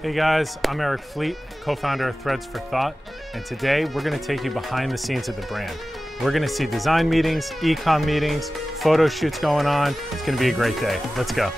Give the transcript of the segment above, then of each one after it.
Hey guys, I'm Eric Fleet, co-founder of Threads 4 Thought, and today we're going to take you behind the scenes of the brand. We're going to see design meetings, e-com meetings, photo shoots going on. It's going to be a great day. Let's go.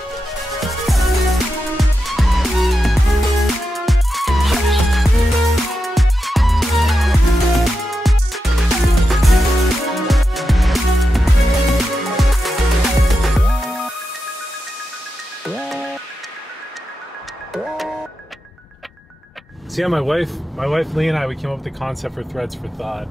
Yeah, my wife, my wife Lee and I, we came up with the concept for Threads 4 Thought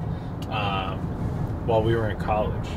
um, while we were in college.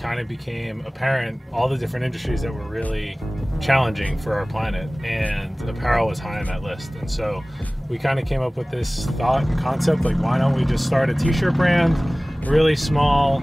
Kind of became apparent all the different industries that were really challenging for our planet, and apparel was high on that list. And so we kind of came up with this thought and concept, like why don't we just start a T-shirt brand, really small.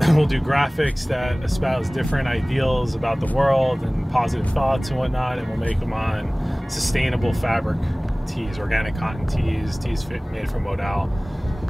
we'll do graphics that espouse different ideals about the world and positive thoughts and whatnot, and we'll make them on sustainable fabric tees, organic cotton tees, tees fit, made from modal.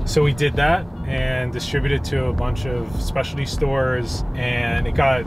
So we did that and distributed to a bunch of specialty stores, and it got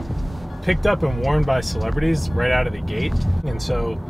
picked up and worn by celebrities right out of the gate. And so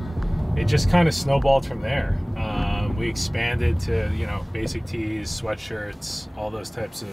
it just kind of snowballed from there. Um, we expanded to you know basic tees, sweatshirts, all those types of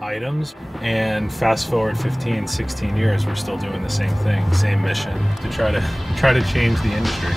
items. And fast forward 15 16 years we're still doing the same thing same mission to try to try to change the industry.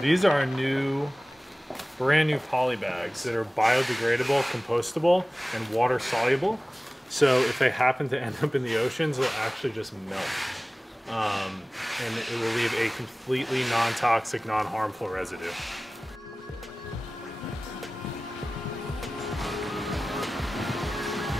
These are new, brand new poly bags that are biodegradable, compostable, and water soluble. So if they happen to end up in the oceans, they'll actually just melt. Um, and it will leave a completely non-toxic, non-harmful residue.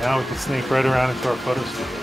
Now we can sneak right around into our photo studio.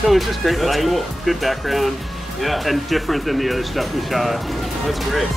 So it's just great That's light, cool. good background, Yeah, and different than the other stuff we shot. that's great.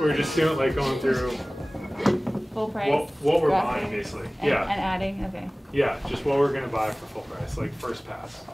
We're just doing like going through Full price. what, what we're buying basically. And, Yeah, And adding, okay. yeah, just what we're gonna buy for full price, like first pass.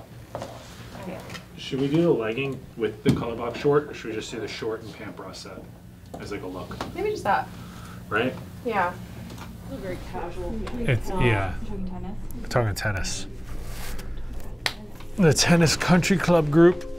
Okay. Should we do the legging with the color box short, or should we just do the short and pant bra set as like a look? Maybe just that. Right? Yeah. Very casual. It's yeah. Talking tennis. We're talking tennis. The tennis country club group.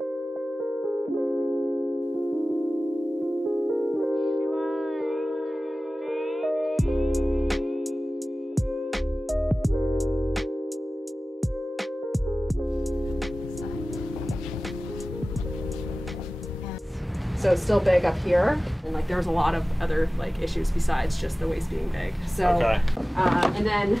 So it's still big up here, and like there's a lot of other like issues besides just the waist being big. So, Okay. uh, and then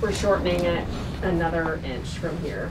we're shortening it another inch from here.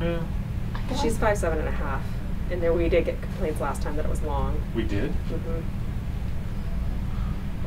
Yeah, She's five seven and a half, and there we did get complaints last time that it was long. we did. hmm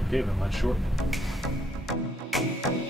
Okay, then let's shorten it.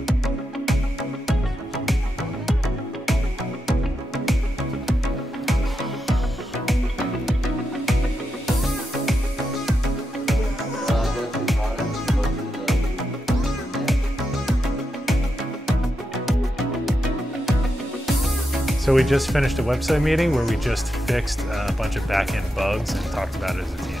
So we just finished a website meeting where we just fixed a bunch of back-end bugs and talked about it as a team.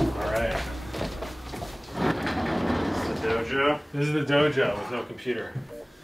All right. This is the dojo. This is the dojo with no computer,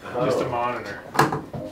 uh-huh. just a monitor.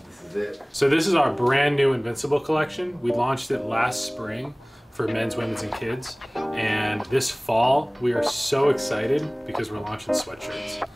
This is it. So this is our brand new Invincible collection. We launched it last spring for men's, women's, and kids. And this fall, we are so excited because we're launching sweatshirts.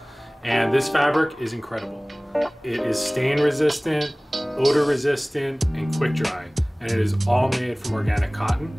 And this fabric is incredible. It is stain resistant, odor resistant, and quick dry. And it is all made from organic cotton.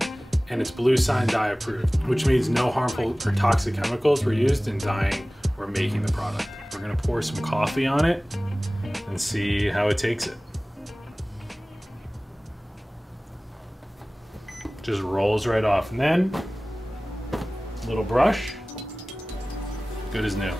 And it's bluesign dye approved, which means no harmful or toxic chemicals were used in dyeing or making the product. We're gonna pour some coffee on it and see how it takes it. Just rolls right off. And then, little brush, good as new.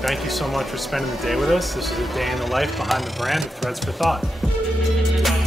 Thank you so much for spending the day with us. This is a day in the life behind the brand of Threads 4 Thought.